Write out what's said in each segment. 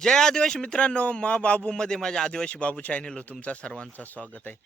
जय आदिवासी मित्रांनो मा बाबूमध्ये माझ्या आदिवासी बाबू चॅनेलवर तुमचा सर्वांचं स्वागत आहे.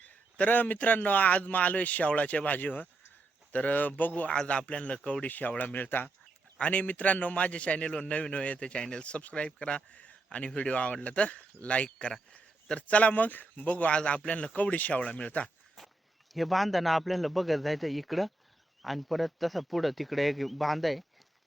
तर मित्रांनो आज मग आलोय शेवळाच्या भाजीवर. तर बघू आज आपल्याला कवडी शेवळा मिळता. आणि मित्रांनो माझ्या चॅनेलवर नवीन होय ते चॅनेल सबस्क्राईब करा आणि व्हिडिओ आवडला तर लाईक करा. तर चला मग बघू आज आपल्याला कवडी शेवळा मिळता. हे बांधताना आपल्याला बघत जायचं इकडं आणि परत तसं पुढं तिकडे एक बांध आहे.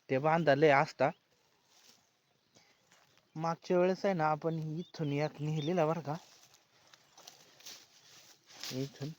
ते बांधा लय असता. मागच्या वेळेस आहे ना आपण इथून एक नेलेला बरं का. इथून.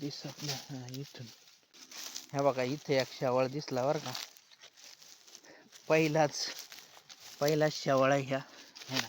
दिसत नाही. इथून. हे बघा इथे एक शेवाळ दिसला बरं का. पहिलाच पहिलाच शेवाळा ह्या. ना.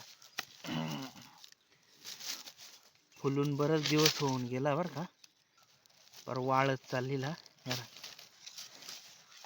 फुलून बरेच दिवस होऊन गेला बरं का. पर वाळत चाललेला. हे ना.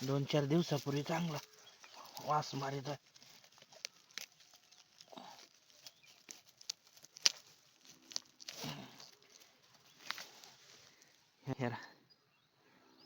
दोन चार दिवसापूर्वी चांगला वास मारित आहे.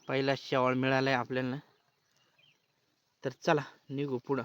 पहिला शेवाळ मिळालाय आपल्याला. तर चला निघू पुढं.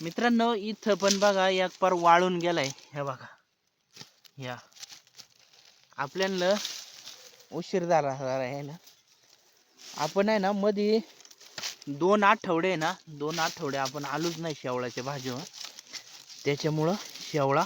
मित्रांनो इथं पण बघा एक पार वाळून गेलाय. हे बघा. या. आपल्याला उशीर झाला यायला. आपण आहे ना मध्ये दोन आठवडे आहे ना दोन आठवडे आपण आलोच नाही शेवळाच्या भाजीवर. त्याच्यामुळं शेवळा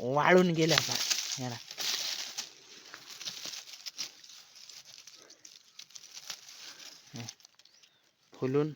वाळून गेल्या फार याला ना. फुलून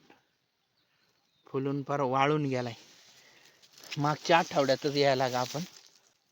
फुलून फार वाळून गेलाय. मागच्या आठवड्यातच यायला का आपण.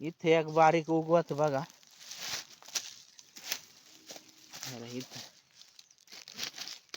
इथे एक बारीक उगवत बघा. अरे इथं.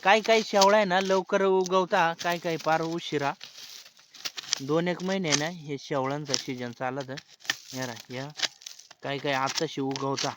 काय काय शेवळा आहे ना लवकर उगवता काय काय फार उशिरा. दोन एक महिने ना हे शेवळ्यांचा सीजन चालत आहे. या. रा काय काय आत्ताशी उगवता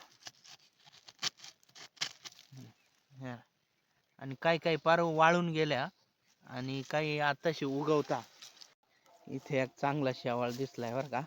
आणि काय काय पार वाळून गेल्या आणि काही आत्ताशी उगवता. इथे एक चांगला शेवाळ दिसलाय बर का.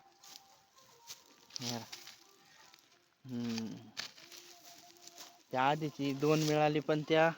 त्या आधीची दोन मिळाली पण त्या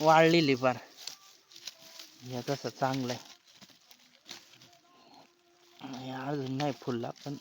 वाळलेली पार हे तसं चांगलं आहे अजून नाही फुलला पण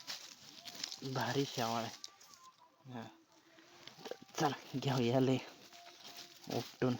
भारी शेवाळ आहे हा. चला घेऊया लय उपटून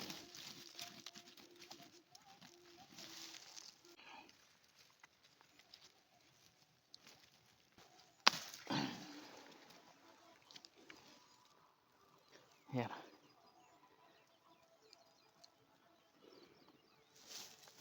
Yeah.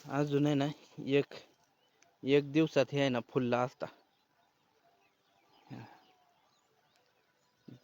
अजून आहे ना एक एक दिवसात हे आहे ना फुलला असता.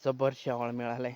जबर शेवाळ मिळालाय.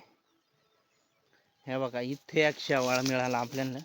हे बघा इथे एक शेवाळ मिळाला आपल्याला.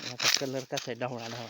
याचा कलर कसा आहे? ढवळा ढवळा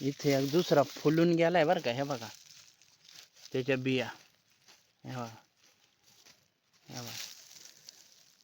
इथे एक दुसरा फुलून गेलाय बरं का, हे बघा. त्याच्या बिया. हे बघा. हे बघा.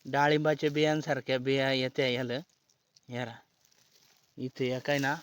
डाळिंबाच्या बियांसारख्या बिया येत्या याला हेरा इथे एक आहे ना,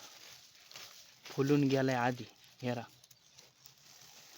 फुलून गेलाय आधी. हेरा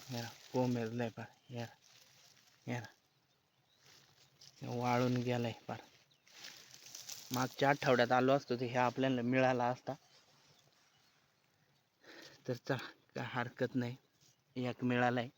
हेरा कोमेरलाय पार हेरा हेरा हे वाळून गेलाय पार मागच्या आठवड्यात आलो असतो ते, हे आपल्याला मिळाला असता. तर चला काय हरकत नाही. एक मिळालाय.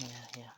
या या.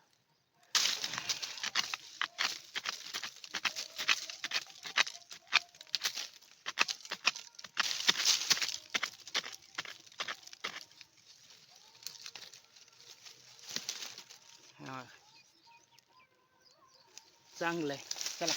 चांगलं आहे चला.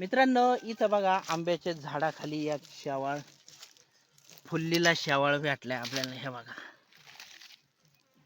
मित्रांनो इथं बघा आंब्याच्या झाडाखाली एक शेवाळ फुल्लीला शेवाळ भेटलाय आपल्याला. हे बघा.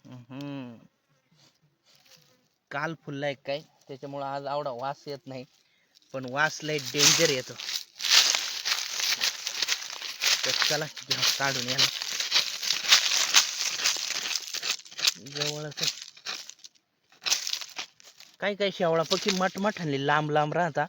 हम्म. काल फुललाय काय? त्याच्यामुळं आज आवडा वास येत नाही पण वास लय डेंजर येतो. तर चला काढून याला. जवळच काय काही काही शेवळा? पक्षी मठ लांब लांब राहता.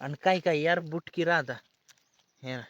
आणि काय काय यार बुटकी राहता. हे ना.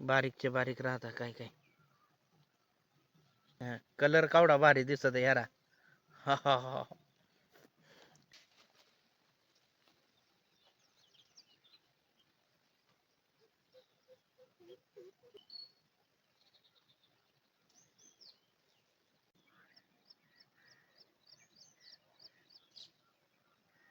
बारीकचे बारीक राहता काय काय. कलर कावडा भारी दिसत आहे यारा हा हा हा.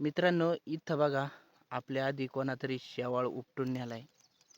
मित्रांनो इथं बघा आपल्या आधी कोणातरी शेवाळ उपटून नेलाय.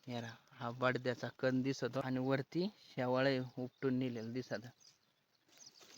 यारा हा बडद्याचा कण दिसतो आणि वरती शेवाळ उपटून नेलेलं दिसत.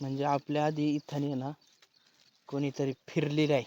म्हणजे आपल्या आधी इथं नेला ना कोणीतरी फिरलेलं आहे.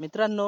मित्रांनो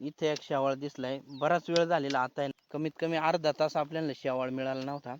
इथे एक शेवाळ दिसलाय. बराच वेळ झालेला आता आहे. कमीत कमी अर्धा तास आपल्याला शेवाळ मिळाला नव्हता.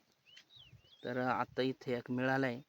तर आता इथे एक मिळालाय.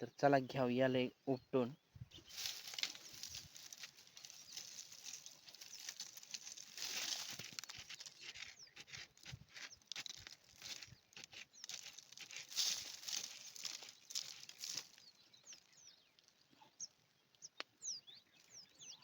तर चला घ्याव याला एक उपटून.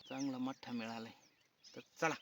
चांगला मठ्ठा मिळालाय. तर चला.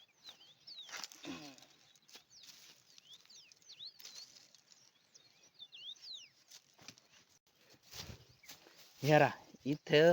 हेरा इथं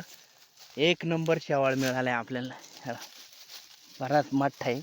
एक नंबर शेवाळ मिळालाय आपल्याला. हेरा बराच मठ्ठा आहे.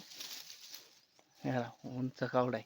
हेरा उंच कावडा आहे.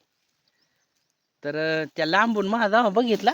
तर त्या लांबून माझा बघितला.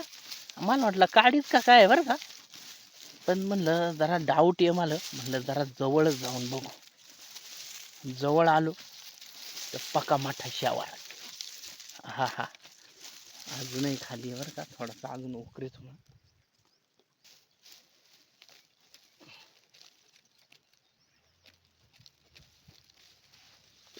मला वाटलं काडीच का काय बरं का? पण म्हणलं जरा डाऊट आहे मला. म्हणलं जरा जवळच जाऊन बघू. जवळ आलो तर पका माठा शेवाळ हा हा. अजूनही खाली आहे बरं का? थोडासा अजून उकरीत होणार.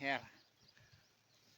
ह्या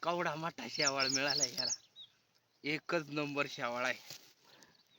कवडा मोठा शेवाळ मिळाला ह्याला एकच नंबर शेवाळ आहे.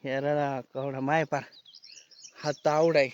ह्याला कवडा माय पार. हा तावड आहे.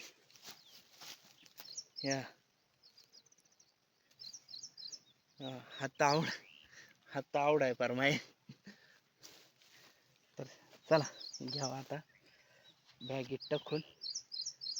ह्या. हा, हा तावड. हा तावड आहे पार माय. तर चला घ्यावा आता. बॅगेत टाकून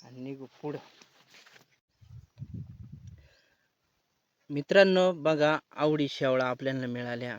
आणि निघू पुढं. मित्रांनो बघा आवडी शेवळा आपल्याला मिळाल्या.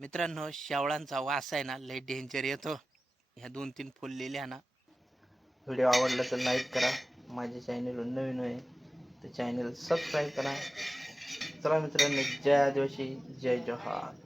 मित्रांनो शेवळांचा वास आहे ना लय डेंजर येतो. ह्या दोन तीन फुललेल्या ना. व्हिडिओ आवडला तर लाईक करा. माझ्या चॅनल नवीन आहे तर चॅनल सबस्क्राईब करा. चला मित्रांनो जय आदिवासी जय जोहार.